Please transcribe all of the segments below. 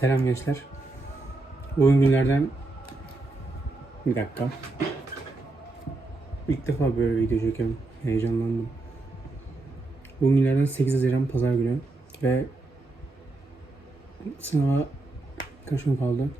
Selam gençler. Bugün günlerden bir dakika. İlk defa böyle video çekiyorum. Heyecanlandım. Bugün günlerden 8 Haziran Pazar günü ve sınava kaç gün kaldı?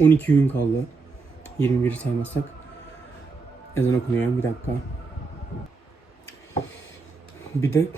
12 gün kaldı. 21 saymazsak. Ezan okunuyor. Bir dakika. Bir de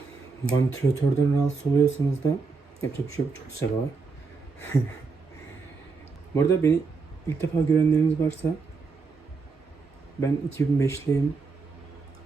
vantilatörden rahatsız oluyorsanız da yapacak bir şey yok. Çok sıra var. Bu arada beni ilk defa görenleriniz varsa ben 2005'liyim.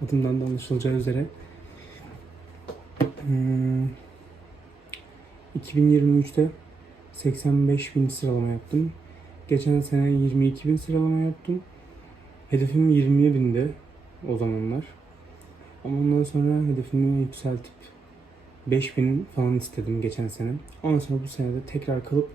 Adımdan da anlaşılacağı üzere. Hmm, 2023'te 85 bin sıralama yaptım. Geçen sene 22 bin sıralama yaptım. Hedefim 20 bindi o zamanlar. Ama ondan sonra hedefimi yükseltip 5000 falan istedim geçen sene. Ondan sonra bu sene de tekrar kalıp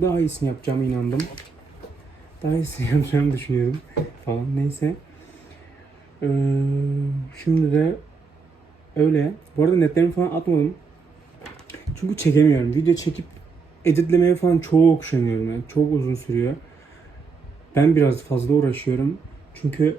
daha iyisini yapacağıma inandım. Daha iyisini yapacağımı düşünüyorum falan neyse. Ee, şimdi de öyle. Bu arada netlerimi falan atmadım. Çünkü çekemiyorum. Video çekip editlemeye falan çok üşeniyorum. Yani. Çok uzun sürüyor. Ben biraz fazla uğraşıyorum. Çünkü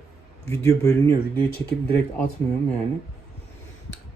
video bölünüyor. Videoyu çekip direkt atmıyorum yani.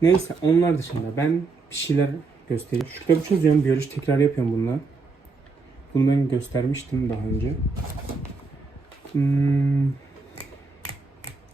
Neyse onlar dışında ben bir şeyler göstereyim. Şu kitabı çözüyorum. Biyoloji tekrar yapıyorum bununla. Bunu ben göstermiştim daha önce. Hmm.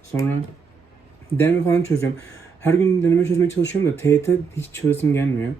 Sonra deneme falan çözüyorum. Her gün deneme çözmeye çalışıyorum da TYT hiç çözesim gelmiyor.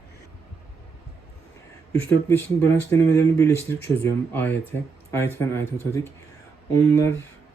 3-4-5'in branş denemelerini birleştirip çözüyorum AYT. AYT fen, AYT otomatik. Onlar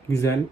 güzel.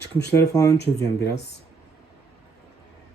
Çıkmışları falan çözüyorum biraz.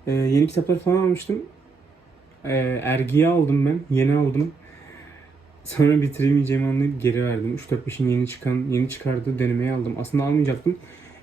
Ee, yeni kitaplar falan almıştım. Ee, Ergi'yi aldım ben. Yeni aldım. Sonra bitiremeyeceğimi anlayıp geri verdim. 3-4-5'in yeni çıkan, yeni çıkardığı denemeyi aldım. Aslında almayacaktım.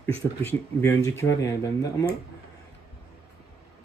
3-4-5'in bir önceki var yani bende ama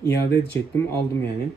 iade edecektim. Aldım yani.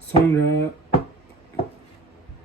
Sonra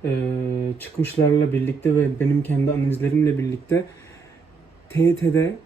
eee, çıkmışlarla birlikte ve benim kendi analizlerimle birlikte TYT'de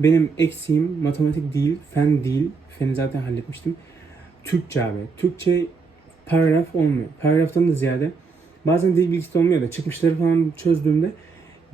benim eksiğim matematik değil, fen değil. Feni zaten halletmiştim. Türkçe abi. Türkçe paragraf olmuyor. Paragraftan da ziyade bazen dil bilgisi olmuyor da çıkmışları falan çözdüğümde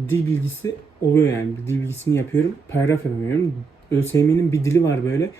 dil bilgisi oluyor yani. Dil bilgisini yapıyorum. Paragraf yapamıyorum. ÖSYM'nin bir dili var böyle.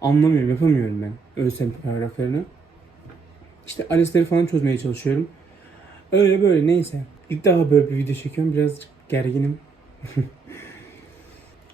Anlamıyorum, yapamıyorum ben ÖSYM paragraflarını. İşte ALES'leri falan çözmeye çalışıyorum. Öyle böyle neyse. İlk defa böyle bir video çekiyorum. Biraz gerginim.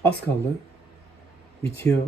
Az kaldı. Bitiyor.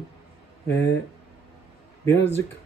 Ve birazcık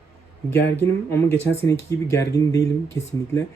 gerginim ama geçen seneki gibi gergin değilim kesinlikle.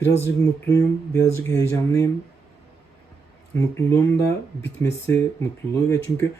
Birazcık mutluyum, birazcık heyecanlıyım. Mutluluğum da bitmesi mutluluğu ve çünkü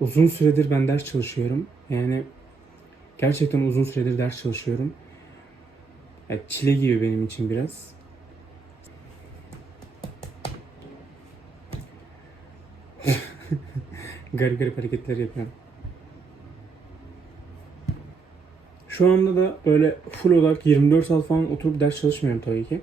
uzun süredir ben ders çalışıyorum. Yani gerçekten uzun süredir ders çalışıyorum. Yani çile gibi benim için biraz. Garip garip hareketler yapıyorum. Şu anda da böyle full olarak 24 saat falan oturup ders çalışmıyorum tabii ki.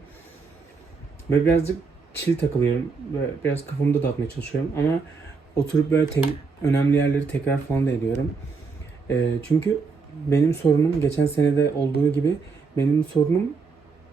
Ve birazcık chill takılıyorum ve biraz kafamı da dağıtmaya çalışıyorum ama oturup böyle te- önemli yerleri tekrar falan da ediyorum. Ee, çünkü benim sorunum geçen senede olduğu gibi benim sorunum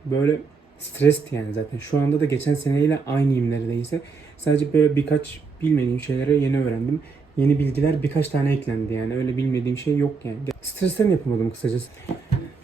böyle stresti yani zaten. Şu anda da geçen seneyle aynıyım neredeyse. Sadece böyle birkaç bilmediğim şeyleri yeni öğrendim. Yeni bilgiler birkaç tane eklendi yani. Öyle bilmediğim şey yok yani. Stresten yapamadım kısacası.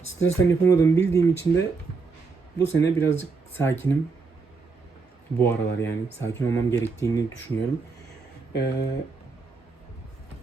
Stresten yapamadığımı bildiğim için de bu sene birazcık sakinim. Bu aralar yani sakin olmam gerektiğini düşünüyorum. Ee,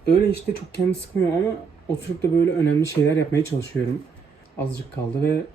öyle işte çok kendi sıkmıyor ama oturup da böyle önemli şeyler yapmaya çalışıyorum. Azıcık kaldı ve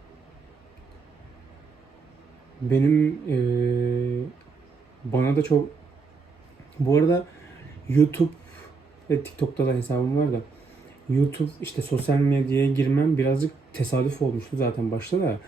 benim eee, bana da çok bu arada YouTube ve TikTok'ta da hesabım var da YouTube işte sosyal medyaya girmem birazcık tesadüf olmuştu zaten başta da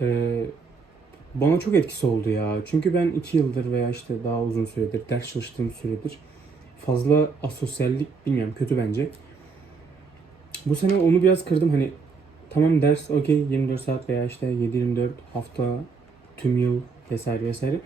Eee, bana çok etkisi oldu ya. Çünkü ben iki yıldır veya işte daha uzun süredir ders çalıştığım süredir fazla asosyallik bilmiyorum kötü bence. Bu sene onu biraz kırdım hani tamam ders okey 24 saat veya işte 7-24 hafta tüm yıl vesaire vesaire.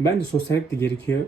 Bence sosyallik de gerekiyor.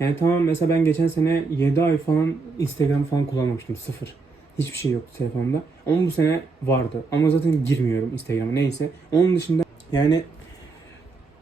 Yani tamam mesela ben geçen sene 7 ay falan Instagram falan kullanmamıştım sıfır. Hiçbir şey yoktu telefonumda. Ama bu sene vardı. Ama zaten girmiyorum Instagram'a neyse. Onun dışında yani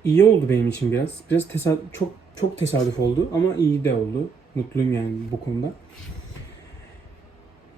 iyi oldu benim için biraz. Biraz tesadüf, çok çok tesadüf oldu ama iyi de oldu. Mutluyum yani bu konuda.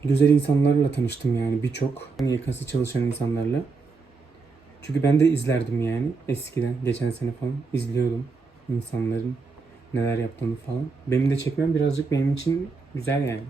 Güzel insanlarla tanıştım yani birçok. Hani yakası çalışan insanlarla. Çünkü ben de izlerdim yani eskiden, geçen sene falan izliyordum insanların neler yaptığını falan. Benim de çekmem birazcık benim için güzel yani.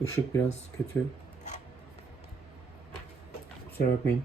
Işık biraz kötü. Kusura bakmayın.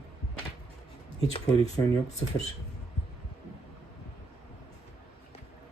Hiç prodüksiyon yok, sıfır.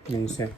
Neyse.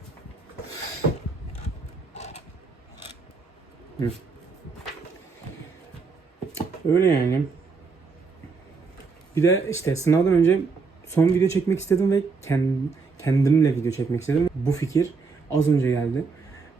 Öyle yani. Bir de işte sınavdan önce son video çekmek istedim ve kendim, kendimle video çekmek istedim. Bu fikir az önce geldi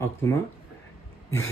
aklıma.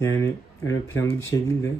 yani öyle planlı bir şey değil de.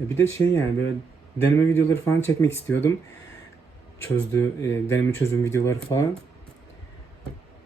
Bir de şey yani böyle deneme videoları falan çekmek istiyordum. Çözdü, e, deneme çözüm videoları falan.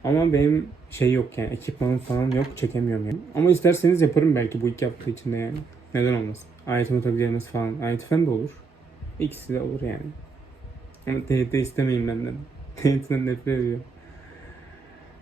Ama benim şey yok yani ekipmanım falan yok çekemiyorum yani. Ama isterseniz yaparım belki bu iki hafta içinde yani. Neden olmasın? Ayet unutabiliriz falan. Ayet fen de olur. İkisi de olur yani. Ama TYT istemeyin benden. TYT'den nefret ediyorum.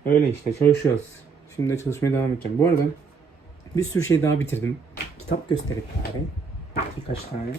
Öyle işte çalışıyoruz. Şimdi de çalışmaya devam edeceğim. Bu arada bir sürü şey daha bitirdim. Kitap gösterip bari. Birkaç tane.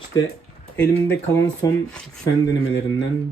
İşte elimde kalan son fen denemelerinden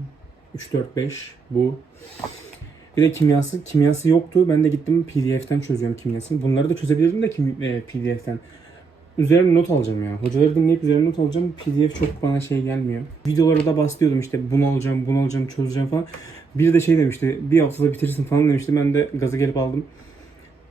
3, 4, 5 bu. Bir de kimyası. Kimyası yoktu. Ben de gittim PDF'den çözüyorum kimyasını. Bunları da çözebilirdim de kim, e, PDF'den. Üzerine not alacağım ya. Hocaları dinleyip üzerine not alacağım. PDF çok bana şey gelmiyor. Videolara da bahsediyordum işte bunu alacağım, bunu alacağım, çözeceğim falan. Biri de şey demişti, bir haftada bitirirsin falan demişti. Ben de gazı gelip aldım.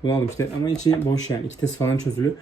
Bunu aldım işte ama içi boş yani. iki test falan çözülü.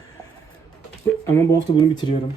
Ama bu hafta bunu bitiriyorum.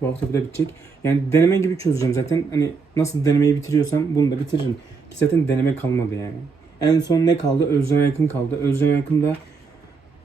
Bu hafta bu da bitecek. Yani deneme gibi çözeceğim zaten. Hani nasıl denemeyi bitiriyorsam bunu da bitiririm. Ki zaten deneme kalmadı yani. En son ne kaldı? Özleme yakın kaldı. Özleme yakın da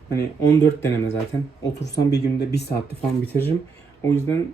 hani 14 deneme zaten. Otursam bir günde bir saatte falan bitiririm. O yüzden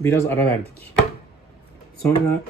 biraz ara verdik. Sonra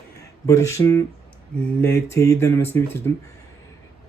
Barış'ın LT'yi denemesini bitirdim.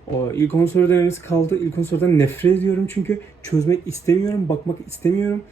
O ilk 10 soru denemesi kaldı. İlk 10 sorudan nefret ediyorum çünkü çözmek istemiyorum, bakmak istemiyorum.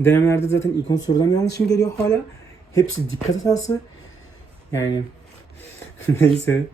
Denemelerde zaten ilk 10 sorudan yanlışım geliyor hala. Hepsi dikkat hatası. Yani neyse.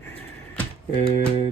Ee,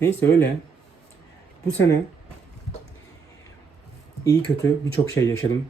neyse öyle. Bu sene iyi kötü birçok şey yaşadım.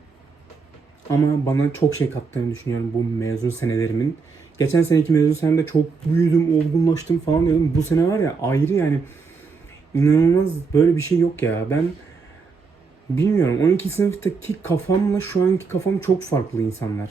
Ama bana çok şey kattığını düşünüyorum bu mezun senelerimin. Geçen seneki mezun senemde çok büyüdüm, olgunlaştım falan diyordum. Bu sene var ya ayrı yani inanılmaz böyle bir şey yok ya. Ben bilmiyorum 12 sınıftaki kafamla şu anki kafam çok farklı insanlar.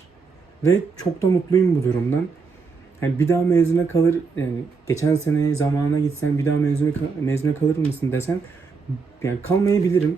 Ve çok da mutluyum bu durumdan. Yani bir daha mezuna kalır, yani geçen sene zamana gitsen bir daha mezuna, mezuna kalır mısın desen yani kalmayabilirim.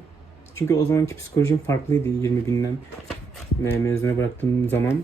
Çünkü o zamanki psikolojim farklıydı 20 binden ve mezuna bıraktığım zaman.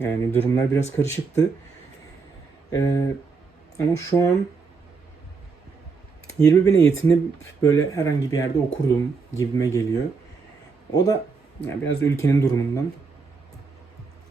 Yani durumlar biraz karışıktı. Ee, ama şu an 20 bine yetinip böyle herhangi bir yerde okurdum gibime geliyor. O da yani biraz ülkenin durumundan.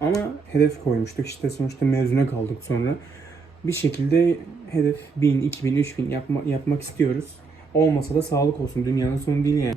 Ama hedef koymuştuk. İşte sonuçta mezuna kaldık sonra. Bir şekilde hedef 1000, 2000, 3000 yapma, yapmak istiyoruz. Olmasa da sağlık olsun. Dünyanın sonu değil yani.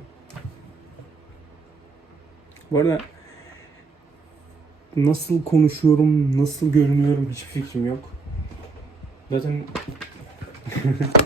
Bu arada nasıl konuşuyorum, nasıl görünüyorum hiç fikrim yok. Zaten.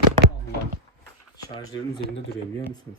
Şarjların üzerinde duruyor biliyor musunuz?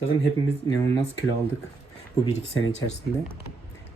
Zaten hepimiz inanılmaz kilo aldık bu 1-2 sene içerisinde.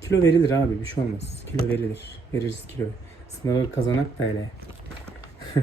Kilo verilir abi bir şey olmaz. Kilo verilir. Veririz kilo. Sınavı kazanak da hele.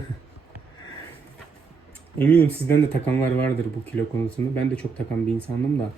Eminim sizden de takanlar vardır bu kilo konusunu. Ben de çok takan bir insandım da.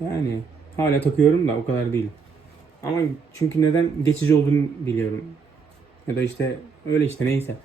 Yani hala takıyorum da o kadar değil. Ama çünkü neden geçici olduğunu biliyorum. Ya da işte öyle işte neyse.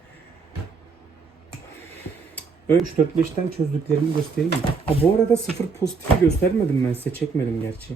Öyle 3-4-5'ten çözdüklerimi göstereyim mi? Ha bu arada sıfır pozitif göstermedim ben size. Çekmedim gerçi.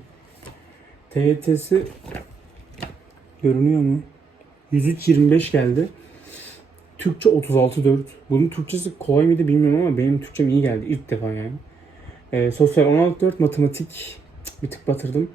TYT'si görünüyor mu? 103-25 geldi. Türkçe 36-4. Bunun Türkçesi kolay mıydı bilmiyorum ama benim Türkçem iyi geldi. ilk defa yani. Ee, sosyal 16-4, matematik bir tık batırdım.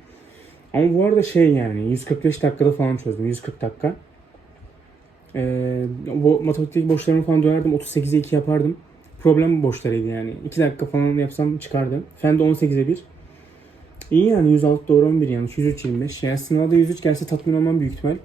Ama bu arada şey yani 145 dakikada falan çözdüm. 140 dakika. Ee, bu matematikteki boşlarımı falan dönerdim. 38'e 2 yapardım. Problem boşlarıydı yani. 2 dakika falan yapsam çıkardı. Fen de 18'e 1. İyi yani 106 doğru 11 yanlış. 103 25. Yani sınavda 103 gelse tatmin olmam büyük ihtimal.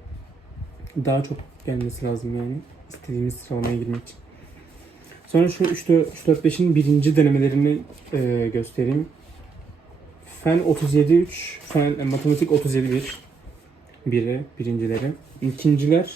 Daha çok gelmesi lazım yani. İstediğimiz sıralamaya girmek için. Sonra şu 3-4-5'in birinci denemelerini e, göstereyim. Fen 37-3, fen, e, matematik 37-1. Biri, birincileri. İkinciler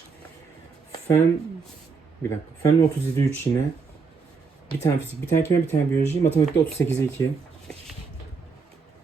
fen bir dakika. Fen 37-3 yine. Bir tane fizik, bir tane kimya, bir tane biyoloji. Matematikte 38'e 2.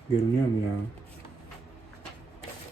Görünüyor mu ya?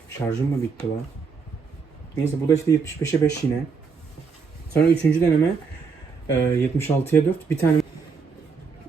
Şarjım mı bitti la? Neyse bu da işte 75'e 5 yine. Sonra üçüncü deneme e, 76'ya 4. Bir tane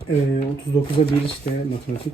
e, 39'a 1 işte matematik.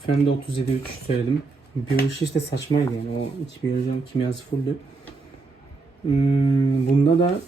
Fen de 37'e 3 söyledim. Biyoloji işte saçmaydı yani. O iki biyoloji kimyası fulldü. Hmm, bunda da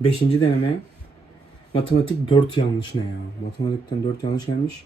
5. deneme matematik 4 yanlış ne ya? Matematikten 4 yanlış gelmiş.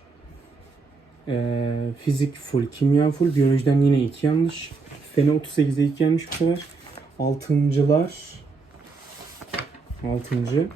Ee, fizik full, kimya full, biyolojiden yine 2 yanlış. Fene 38'e 2 yanlış bu sefer. Altıncılar 6.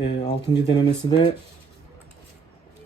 Ee, 6. denemesi de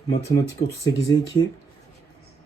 matematik 38'e 2,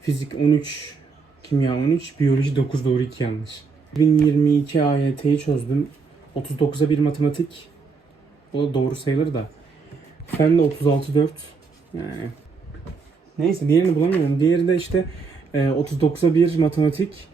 fizik 13, kimya 13, biyoloji 9 doğru 2 yanlış. 2022 AYT'yi çözdüm. 39'a 1 matematik. O da doğru sayılır da. Fen de 36 4. Yani Neyse diğerini bulamıyorum. Diğeri de işte e, 39'a 1 matematik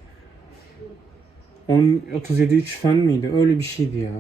10, 37 3 fen miydi? Öyle bir şeydi ya.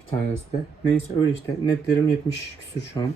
Bir tanesi de. Neyse öyle işte. Netlerim 70 küsür şu an.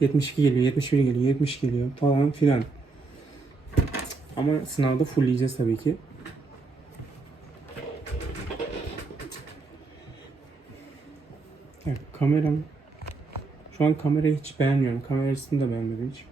72 geliyor, 71 geliyor, 70 geliyor falan filan. Ama sınavda fullleyeceğiz tabii ki. Evet, kameram. Şu an kamerayı hiç beğenmiyorum. Kamerasını da beğenmedim hiç.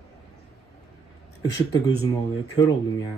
Işık da gözüme oluyor. Kör oldum ya.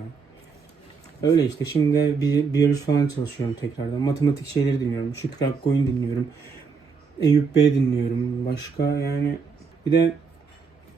Öyle işte. Şimdi bir biyoloji falan çalışıyorum tekrardan. Matematik şeyleri dinliyorum. Şükrü Akkoyun dinliyorum. Eyüp Bey dinliyorum. Başka yani bir de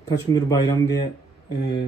kaç gündür bayram diye e,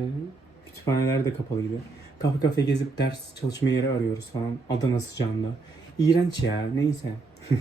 kütüphaneler de kapalı gibi. Kafe kafe gezip ders çalışma yeri arıyoruz falan. Adana sıcağında. İğrenç ya. Neyse.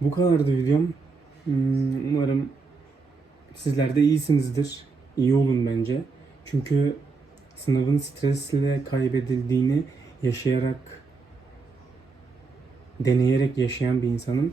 Bu kadardı videom. Hmm, Umarım sizler de iyisinizdir. İyi olun bence. Çünkü sınavın stresle kaybedildiğini yaşayarak, deneyerek yaşayan bir insanım.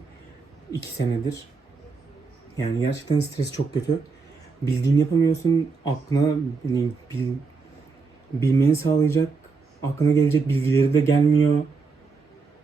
iki senedir. Yani gerçekten stres çok kötü. Bildiğini yapamıyorsun. Aklına hani bil, bilmeni sağlayacak, aklına gelecek bilgileri de gelmiyor.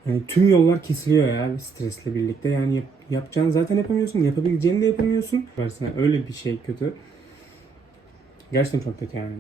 Yani tüm yollar kesiliyor ya stresle birlikte. Yani yap, yapacağını zaten yapamıyorsun. Yapabileceğini de yapamıyorsun. Öyle bir şey kötü. Gerçekten çok kötü yani.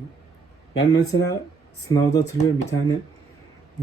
Ben mesela sınavda hatırlıyorum bir tane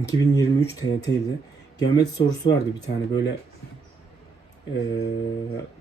2023 TYT'ydi. Geometri sorusu vardı bir tane böyle e,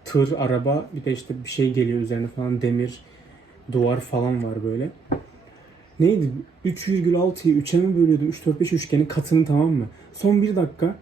tır, araba bir de işte bir şey geliyor üzerine falan demir, duvar falan var böyle. Neydi? 3,6'yı 3'e mi bölüyordum? 3, 4, 5 üçgenin katını tamam mı? Son bir dakika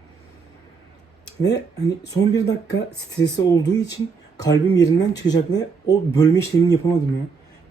ve hani son bir dakika stresi olduğu için kalbim yerinden çıkacak ve o bölme işlemini yapamadım ya.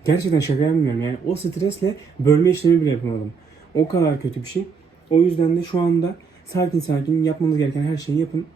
Gerçekten şaka yapmıyorum yani o stresle bölme işlemi bile yapamadım. O kadar kötü bir şey. O yüzden de şu anda sakin sakin yapmanız gereken her şeyi yapın.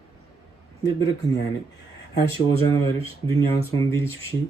Ve bırakın yani. Her şey olacağına varır. Dünyanın sonu değil hiçbir şey.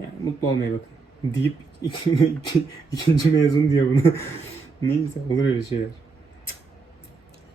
Yani mutlu olmaya bakın. Deyip iki, iki, ikinci mezun diyor bunu. Neyse olur öyle şeyler.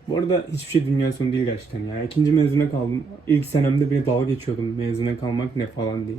Bu arada hiçbir şey dünya sonu değil gerçekten ya. İkinci mezuna kaldım. İlk senemde bile dalga geçiyordum mezuna kalmak ne falan diye.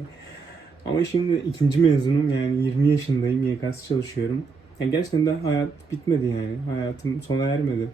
Ama şimdi ikinci mezunum yani 20 yaşındayım. YKS çalışıyorum. Yani gerçekten de hayat bitmedi yani. Hayatım sona ermedi.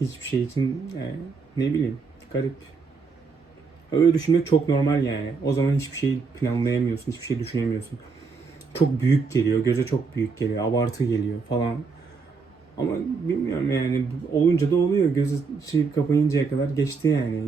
Hiçbir şey için yani ne bileyim garip. Öyle düşünmek çok normal yani. O zaman hiçbir şey planlayamıyorsun, hiçbir şey düşünemiyorsun. Çok büyük geliyor, göze çok büyük geliyor, abartı geliyor falan. Ama bilmiyorum yani olunca da oluyor. Gözü şey kapayıncaya kadar geçti yani.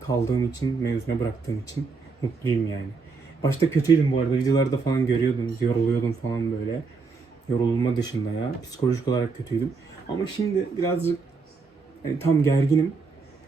Kaldığım için, mezuna bıraktığım için mutluyum yani. Başta kötüydüm bu arada. Videolarda falan görüyordunuz. Yoruluyordum falan böyle. Yorulma dışında ya. Psikolojik olarak kötüydüm. Ama şimdi birazcık yani tam gerginim.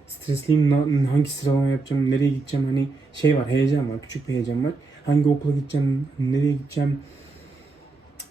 Stresliyim. Hangi sıralama yapacağım, nereye gideceğim hani şey var, heyecan var. Küçük bir heyecan var. Hangi okula gideceğim, nereye gideceğim,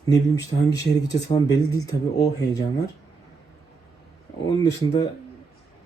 ne bileyim işte hangi şehre gideceğiz falan belli değil tabii o heyecan var. Onun dışında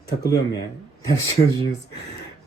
takılıyorum yani. Ders çalışıyoruz.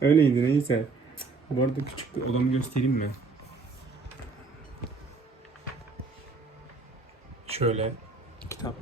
Öyleydi neyse. Bu arada küçük bir odamı göstereyim mi? Şöyle kitap.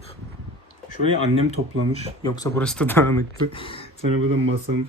Şurayı annem toplamış. Yoksa burası da dağınıktı. Sonra burada masam.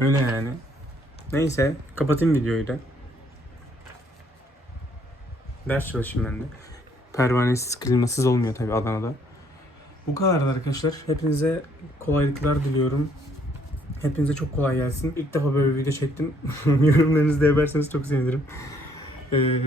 Öyle yani. Neyse kapatayım videoyu da. Ders çalışayım ben de. Pervanesiz, klimasız olmuyor tabi Adana'da. Bu kadardı arkadaşlar. Hepinize kolaylıklar diliyorum. Hepinize çok kolay gelsin. İlk defa böyle bir video çektim. Yorumlarınızı da yaparsanız çok sevinirim. Ee,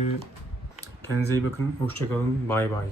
kendinize iyi bakın. Hoşçakalın. Bay bay.